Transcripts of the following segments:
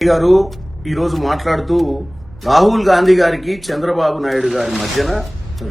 గారు ఈరోజు మాట్లాడుతూ రాహుల్ గాంధీ గారికి చంద్రబాబు నాయుడు గారి మధ్యన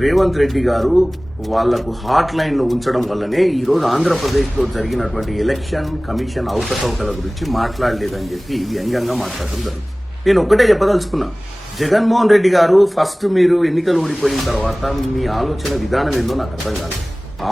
రేవంత్ రెడ్డి గారు వాళ్ళకు హాట్ లైన్లో ఉంచడం వల్లనే ఈ రోజు ఆంధ్రప్రదేశ్లో జరిగినటువంటి ఎలక్షన్ కమిషన్ అవకతవకల గురించి మాట్లాడలేదని చెప్పి వ్యంగ్యంగా మాట్లాడడం జరుగుతుంది. నేను ఒక్కటే చెప్పదలుచుకున్నా జగన్మోహన్ రెడ్డి గారు ఫస్ట్ మీరు ఎన్నికలు ఓడిపోయిన తర్వాత మీ ఆలోచన విధానం ఏందో నాకు అర్థం కాలేదు.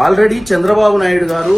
ఆల్రెడీ చంద్రబాబు నాయుడు గారు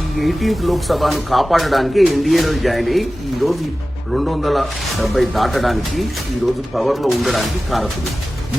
ఈ ఎయిటీన్త్ లోక్సభను కాపాడడానికి ఎన్డీఏలో జాయిన్ అయ్యి ఈ రోజు రెండు వందల డెబ్బై దాటడానికి ఈ రోజు పవర్లో ఉండడానికి కారకులు.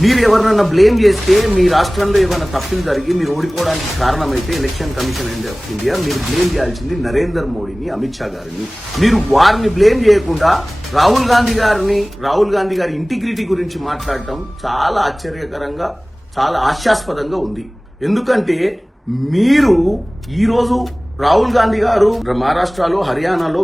మీరు ఎవరినన్నా బ్లేమ్ చేస్తే మీ రాష్ట్రంలో ఏమైనా తప్పులు జరిగి మీరు ఓడిపోవడానికి కారణమైతే ఎలక్షన్ కమిషన్ ఆఫ్ ఇండియా మీరు బ్లేమ్ చేయాల్సింది నరేందర్ మోడీని అమిత్ షా గారిని. మీరు వారిని బ్లేమ్ చేయకుండా రాహుల్ గాంధీ గారిని రాహుల్ గాంధీ గారి ఇంటిగ్రిటీ గురించి మాట్లాడటం చాలా ఆశ్చర్యకరంగా చాలా హాస్యాస్పదంగా ఉంది. ఎందుకంటే మీరు ఈరోజు రాహుల్ గాంధీ గారు మహారాష్ట్రలో హర్యానాలో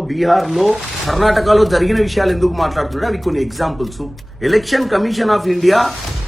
బీహార్లో కర్ణాటకలో జరిగిన విషయాలు ఎందుకు మాట్లాడుతున్నాడు అవి కొన్ని examples Election Commission of India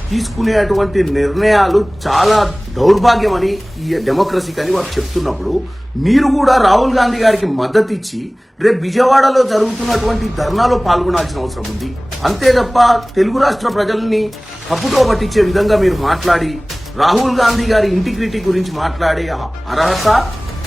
తీసుకునేటువంటి నిర్ణయాలు చాలా దౌర్భాగ్యమని ఈ డెమోక్రసీకి అని వారు చెప్తున్నప్పుడు మీరు కూడా రాహుల్ గాంధీ గారికి మద్దతు ఇచ్చి రేపు విజయవాడలో జరుగుతున్నటువంటి ధర్నాలో పాల్గొనాల్సిన అవసరం ఉంది. అంతే తప్ప తెలుగు రాష్ట్ర ప్రజల్ని తప్పుతో పట్టించే విధంగా మీరు మాట్లాడి రాహుల్ గాంధీ గారి ఇంటిగ్రిటీ గురించి మాట్లాడే అర్హత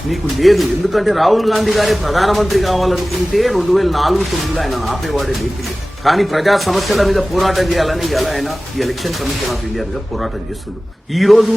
మీకు లేదు. ఎందుకంటే రాహుల్ గాంధీ గారే ప్రధానమంత్రి కావాలనుకుంటే రెండు వేల నాలుగు తొమ్మిదిలో ఆయన ఆపేవాడే లేపింది కానీ ప్రజా సమస్యల మీద పోరాటం చేయాలని ఎలా ఆయన ఈ ఎలక్షన్ కమిషన్ ఆఫ్ ఇండియా మీద పోరాటం చేస్తుండు. ఈ రోజు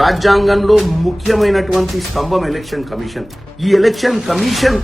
రాజ్యాంగంలో ముఖ్యమైనటువంటి స్తంభం ఎలక్షన్ కమిషన్. ఈ ఎలక్షన్ కమిషన్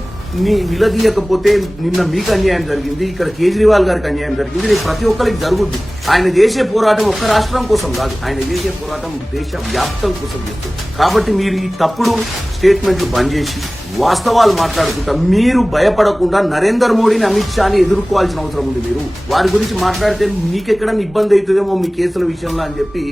నిలదీయకపోతే నిన్న మీకు అన్యాయం జరిగింది ఇక్కడ కేజ్రీవాల్ గారికి అన్యాయం జరిగింది రేపు ప్రతి ఒక్కరికి జరుగుద్ది. ఆయన చేసే పోరాటం ఒక్క రాష్ట్రం కోసం కాదు ఆయన చేసే పోరాటం దేశ వ్యాప్తం కోసం చేస్తుంది. కాబట్టి మీరు ఈ తప్పుడు స్టేట్మెంట్లు బంద్ చేసి వాస్తవాలు మాట్లాడుకుంటా మీరు భయపడకుండా నరేంద్ర మోడీని అమిత్ షాని ఎదుర్కోవాల్సిన అవసరం ఉంది మీరు. వారి గురించి మాట్లాడితే మీకెక్కడ ఇబ్బంది అవుతుందేమో మీ కేసుల విషయంలో అని చెప్పి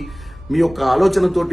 మీ యొక్క ఆలోచనతోటి